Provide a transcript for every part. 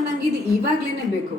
ನಂಗೆ ಇದು ಬೇಕು.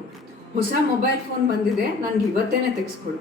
ಹೊಸ ಮೊಬೈಲ್ ಫೋನ್ ಬಂದಿದೆ ನನ್ಗೆ ಇವತ್ತೇನೆ ತೆಗೆಸ್ಕೊಡು.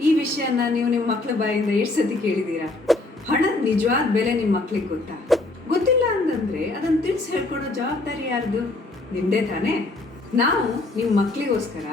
ಈ ವಿಷಯನ ನೀವು ನಿಮ್ಮ ಮಕ್ಳ ಬಾಯಿಂದ ಎಷ್ಟು ಸತಿ ಕೇಳಿದ್ದೀರಾ ಹಣದ ನಿಜವಾದ ಬೆಲೆ ನಿಮ್ಮ ಮಕ್ಳಿಗೆ ಗೊತ್ತಾ? ಗೊತ್ತಿಲ್ಲ ಅಂತಂದ್ರೆ ಅದನ್ನ ತಿಳಿಸಿ ಹೇಳ್ಕೊಡೋ ಜವಾಬ್ದಾರಿ ಯಾರ್ದು? ನಿಮ್ದೇ ತಾನೇ. ನಾವು ನಿಮ್ಮ ಮಕ್ಳಿಗೋಸ್ಕರ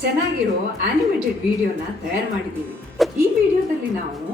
ಚೆನ್ನಾಗಿರೋ ಆನಿಮೇಟೆಡ್ ವಿಡಿಯೋನ ತಯಾರು ಮಾಡಿದ್ದೀವಿ. ಈ ವಿಡಿಯೋದಲ್ಲಿ ನಾವು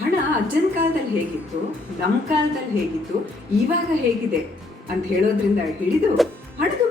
ಹಣ ಅಜ್ಜನ ಕಾಲದಲ್ಲಿ ಹೇಗಿತ್ತು ನಮ್ಮ ಕಾಲದಲ್ಲಿ ಹೇಗಿತ್ತು, ಇವಾಗ ಹೇಗಿದೆ ಅಂತ ಹೇಳೋದ್ರಿಂದ ಹಿಡಿದು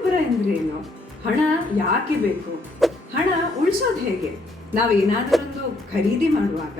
ಹಣದುಬ್ಬರ ಎಂದ್ರೇನು? ಹಣ ಯಾಕೆ ಬೇಕು? ಹಣ ಉಳಿಸೋದು ಹೇಗೆ? ನಾವು ಏನಾದರೊಂದು ಖರೀದಿ ಮಾಡುವಾಗ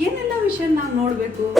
ಏನೆಲ್ಲ ವಿಷಯ ನಾವು ನೋಡಬೇಕು?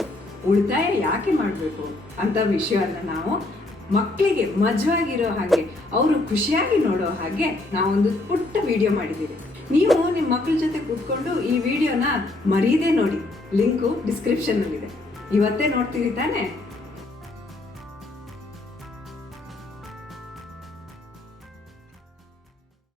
ಉಳಿತಾಯ ಯಾಕೆ ಮಾಡಬೇಕು? ಅಂತ ವಿಷಯನ ನಾವು ಮಕ್ಕಳಿಗೆ ಮಜವಾಗಿರೋ ಹಾಗೆ, ಅವರು ಖುಷಿಯಾಗಿ ನೋಡೋ ಹಾಗೆ ನಾವೊಂದು ಪುಟ್ಟ ವಿಡಿಯೋ ಮಾಡಿದ್ದೀವಿ. ನೀವು ನಿಮ್ಮ ಮಕ್ಕಳ ಜೊತೆ ಕೂತ್ಕೊಂಡು ಈ ವಿಡಿಯೋನ ಮರೀದೇ ನೋಡಿ. ಲಿಂಕು ಡಿಸ್ಕ್ರಿಪ್ಷನ್ನಲ್ಲಿದೆ. ಇವತ್ತೇ ನೋಡ್ತೀರಿ ತಾನೇ?